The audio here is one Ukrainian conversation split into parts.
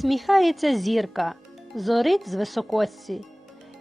Сміхається зірка, зорить з високості,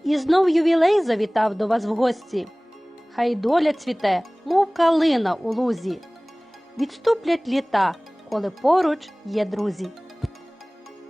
і знов ювілей завітав до вас в гості. Хай доля цвіте, мов калина у лузі. Відступлять літа, коли поруч є друзі.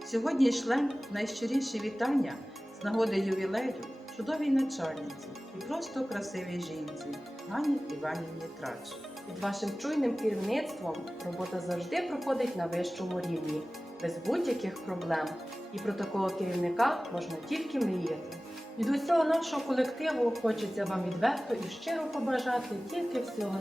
Сьогодні шлем найщиріші вітання з нагоди ювілею чудовій начальниці і просто красивій жінці Гані Іванівні Трач. Під вашим чуйним керівництвом робота завжди проходить на вищому рівні, без будь-яких проблем. І про такого керівника можна тільки мріяти. Від усього нашого колективу хочеться вам відверто і щиро побажати тільки всього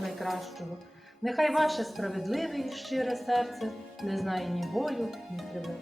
найкращого. Нехай ваше справедливе і щире серце не знає ні болю, ні тривоги.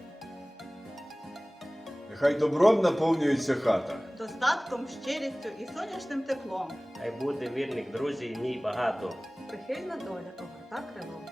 Нехай добром наповнюється хата. достатком, щирістю і сонячним теплом. Хай буде вірних друзів в ній багато. Прихильна доля огорта крилом.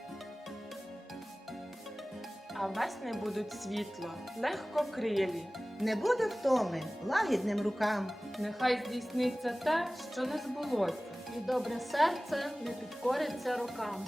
А весни будуть світло, легко крилі. Не буде втоми лагідним рукам. Нехай здійсниться те, що не збулося. і добре серце не підкориться рокам.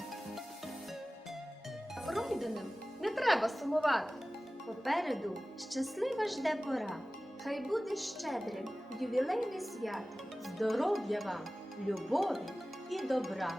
Пройденим не треба сумувати. Попереду щаслива жде пора. Хай буде щедрим ювілейне свято. Здоров'я вам, любові і добра.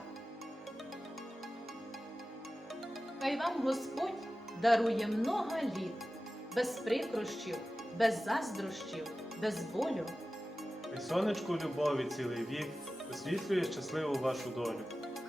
Хай вам Господь дарує много літ, без прикрощів, без заздрощів, без болю. Хай сонечку любові цілий вік освітлює щасливу вашу долю.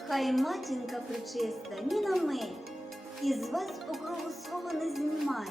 Хай матінка причиста ні на мить, із вас покрову свого не знімає.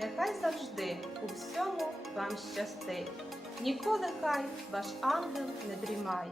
Нехай завжди у всьому вам щастить. Ніколи хай ваш ангел не дрімає.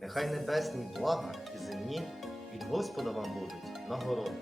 Нехай небесні блага і земні від Господа вам будуть нагороди.